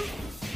Yeah.